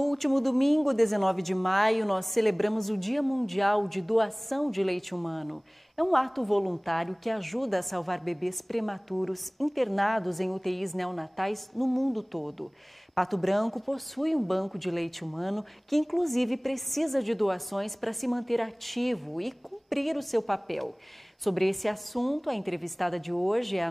No último domingo, 19 de maio, nós celebramos o Dia Mundial de Doação de Leite Humano. É um ato voluntário que ajuda a salvar bebês prematuros internados em UTIs neonatais no mundo todo. Pato Branco possui um banco de leite humano que, inclusive, precisa de doações para se manter ativo e cumprir o seu papel. Sobre esse assunto, a entrevistada de hoje é a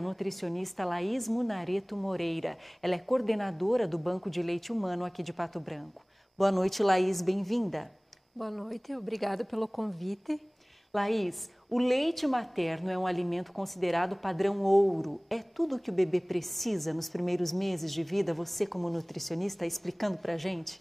nutricionista Laís Munareto Moreira. Ela é coordenadora do Banco de Leite Humano aqui de Pato Branco. Boa noite, Laís, bem-vinda. Boa noite, obrigada pelo convite. Laís, o leite materno é um alimento considerado padrão ouro. É tudo o que o bebê precisa nos primeiros meses de vida? Você, como nutricionista, explicando para a gente?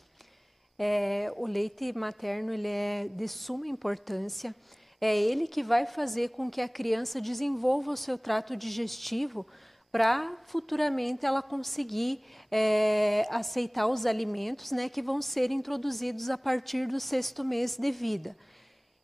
É, o leite materno ele é de suma importância é ele que vai fazer com que a criança desenvolva o seu trato digestivo para futuramente ela conseguir é, aceitar os alimentos né, que vão ser introduzidos a partir do sexto mês de vida.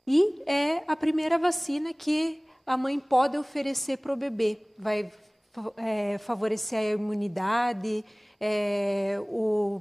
E é a primeira vacina que a mãe pode oferecer para o bebê. Vai é, favorecer a imunidade, é, o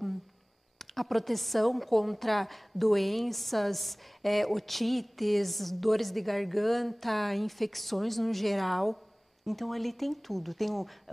a proteção contra doenças, é, otites, dores de garganta, infecções no geral. Então ali tem tudo, tem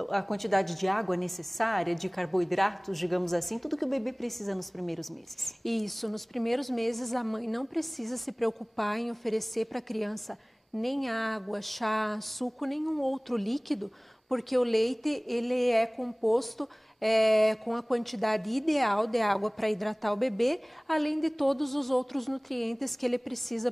a quantidade de água necessária, de carboidratos, digamos assim, tudo que o bebê precisa nos primeiros meses. Isso, nos primeiros meses a mãe não precisa se preocupar em oferecer para a criança nem água, chá, suco, nenhum outro líquido, porque o leite ele é composto é, com a quantidade ideal de água para hidratar o bebê, além de todos os outros nutrientes que ele precisa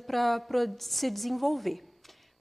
para se desenvolver.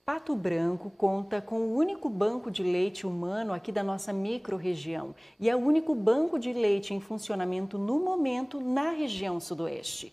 Pato Branco conta com o único banco de leite humano aqui da nossa microrregião e é o único banco de leite em funcionamento no momento na região sudoeste.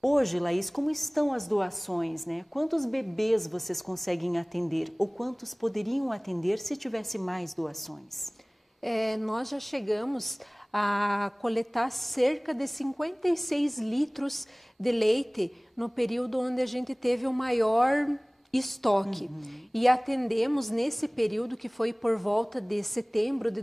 Hoje, Laís, como estão as doações? Né? Quantos bebês vocês conseguem atender ou quantos poderiam atender se tivesse mais doações? é, nós já chegamos a coletar cerca de 56 litros de leite no período onde a gente teve o maior estoque. Uhum. E atendemos nesse período, que foi por volta de setembro de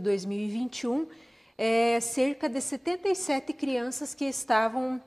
2021, é, cerca de 77 crianças que estavam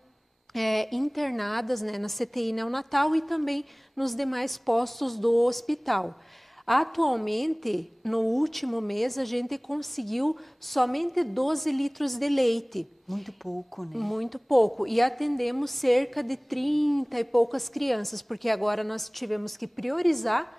é, internadas né, na CTI neonatal e também nos demais postos do hospital. Atualmente, no último mês, a gente conseguiu somente 12 litros de leite. Muito pouco, né? Muito pouco. E atendemos cerca de 30 e poucas crianças, porque agora nós tivemos que priorizar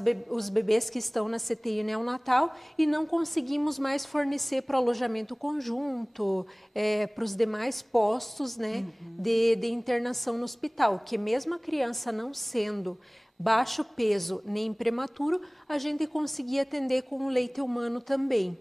be os bebês que estão na CTI neonatal e não conseguimos mais fornecer para alojamento conjunto, é, para os demais postos né, uhum. de, de internação no hospital, que mesmo a criança não sendo baixo peso nem prematuro, a gente conseguia atender com o leite humano também.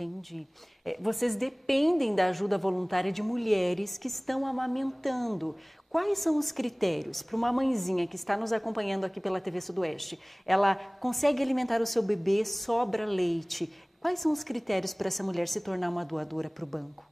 Entendi. É, vocês dependem da ajuda voluntária de mulheres que estão amamentando. Quais são os critérios para uma mãezinha que está nos acompanhando aqui pela TV Sudoeste? Ela consegue alimentar o seu bebê, sobra leite. Quais são os critérios para essa mulher se tornar uma doadora para o banco?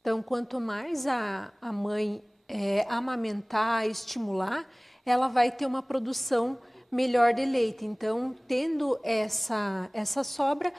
Então, quanto mais a, a mãe é, amamentar, estimular, ela vai ter uma produção melhor de leite. Então, tendo essa, essa sobra,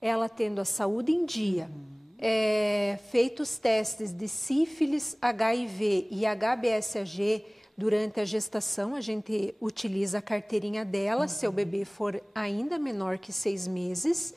ela tendo a saúde em dia, uhum. É, feitos testes de sífilis, HIV e HBsAg durante a gestação, a gente utiliza a carteirinha dela, uhum. se o bebê for ainda menor que seis meses.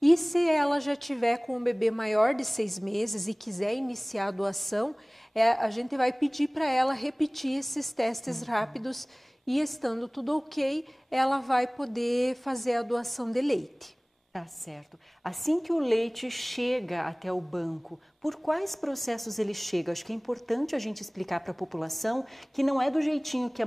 E se ela já tiver com um bebê maior de seis meses e quiser iniciar a doação, é, a gente vai pedir para ela repetir esses testes uhum. rápidos e estando tudo ok, ela vai poder fazer a doação de leite. Tá certo. Assim que o leite chega até o banco, por quais processos ele chega? Acho que é importante a gente explicar para a população que não é do jeitinho que a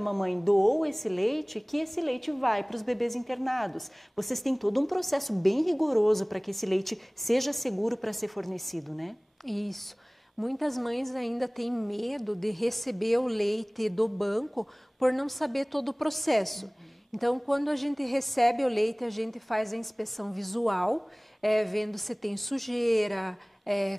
mamãe doou esse leite que esse leite vai para os bebês internados. Vocês têm todo um processo bem rigoroso para que esse leite seja seguro para ser fornecido, né? Isso. Muitas mães ainda têm medo de receber o leite do banco por não saber todo o processo. Uhum. Então, quando a gente recebe o leite, a gente faz a inspeção visual, é, vendo se tem sujeira, é,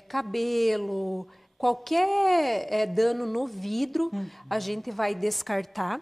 cabelo, qualquer é, dano no vidro, uhum. a gente vai descartar.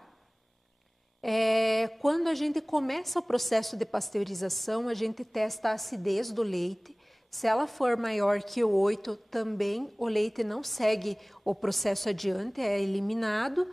É, quando a gente começa o processo de pasteurização, a gente testa a acidez do leite Se ela for maior que 8, também o leite não segue o processo adiante, é eliminado.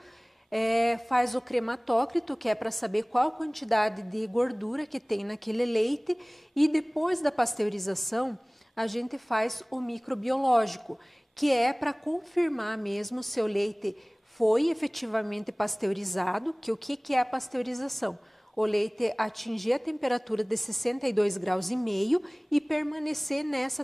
É, faz o crematócrito, que é para saber qual quantidade de gordura que tem naquele leite, e depois da pasteurização, a gente faz o microbiológico, que é para confirmar mesmo se o leite foi efetivamente pasteurizado, que o que, que é a pasteurização? O leite atingir a temperatura de 62 graus e meio e permanecer nessa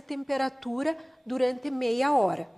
temperatura durante meia hora.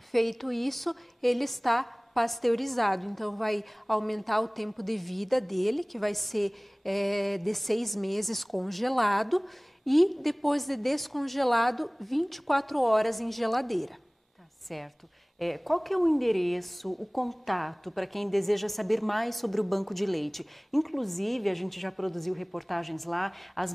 Feito isso, ele está pasteurizado, então vai aumentar o tempo de vida dele, que vai ser é, de seis meses congelado, e depois de descongelado, 24 horas em geladeira. Tá certo. É, qual que é o endereço, o contato para quem deseja saber mais sobre o banco de leite? Inclusive, a gente já produziu reportagens lá, as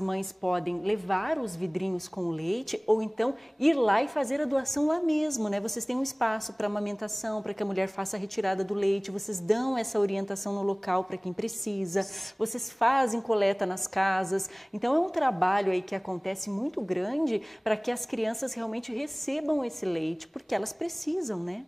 mães podem levar os vidrinhos com leite ou então ir lá e fazer a doação lá mesmo, né? Vocês têm um espaço para amamentação, para que a mulher faça a retirada do leite, vocês dão essa orientação no local para quem precisa, vocês fazem coleta nas casas. Então, é um trabalho aí que acontece muito grande para que as crianças realmente recebam esse leite, porque elas precisam, né?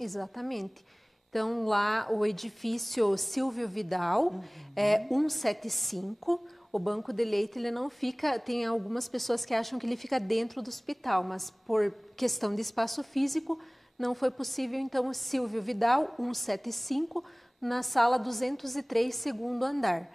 Exatamente. Então, lá o edifício Silvio Vidal uhum. é 175. O banco de leite ele não fica. Tem algumas pessoas que acham que ele fica dentro do hospital, mas por questão de espaço físico não foi possível. Então, Silvio Vidal 175 na sala 203, segundo andar.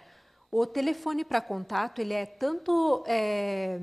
O telefone para contato ele é tanto é,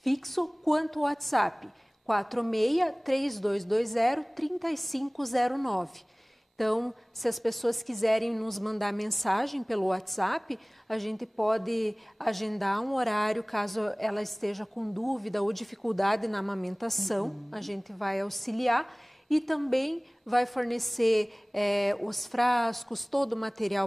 fixo quanto WhatsApp. 46 3220 3509. Então, se as pessoas quiserem nos mandar mensagem pelo WhatsApp, a gente pode agendar um horário caso ela esteja com dúvida ou dificuldade na amamentação, uhum. a gente vai auxiliar e também vai fornecer é, os frascos, todo o material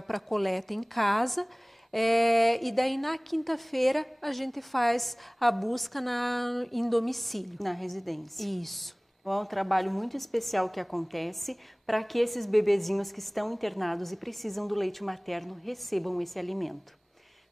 para coleta em casa é, e daí na quinta-feira a gente faz a busca na, em domicílio. Na residência. Isso. É um trabalho muito especial que acontece para que esses bebezinhos que estão internados e precisam do leite materno recebam esse alimento.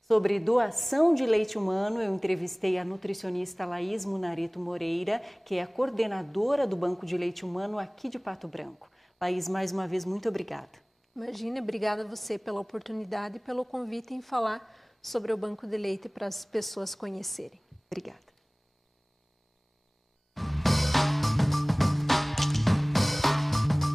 Sobre doação de leite humano, eu entrevistei a nutricionista Laís Munareto Moreira, que é a coordenadora do Banco de Leite Humano aqui de Pato Branco. Laís, mais uma vez, muito obrigada. Imagina, obrigada a você pela oportunidade e pelo convite em falar sobre o banco de leite para as pessoas conhecerem. Obrigada.